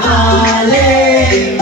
말래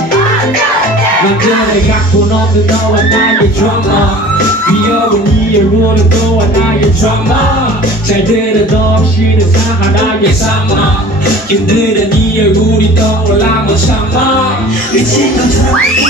남들의 각본 없는 너와 나의 드라마 귀여운 네 얼굴은 너와 나의 드라마 잘 들어 너 없이는 사하나의 삶아 힘들어 네 얼굴이 떠올라 못 참아 미친 것처럼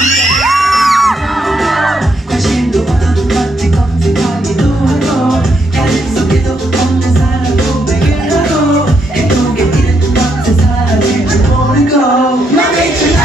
i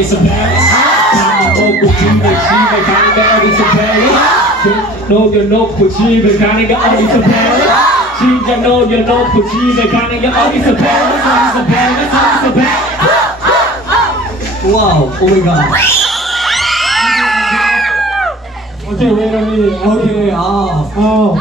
It's a bad 먹고 집에 집에 가는데 어디서 배웠어? 녹여놓고 집에 가는 게 어디서 배웠어? 진짜 녹여놓고 집에 가는 게 어디서 배웠어? 어디서 배웠어? 어디서 배웠어? 와우 오마이갓 오케이 왜 이러니? 오케이 아 어.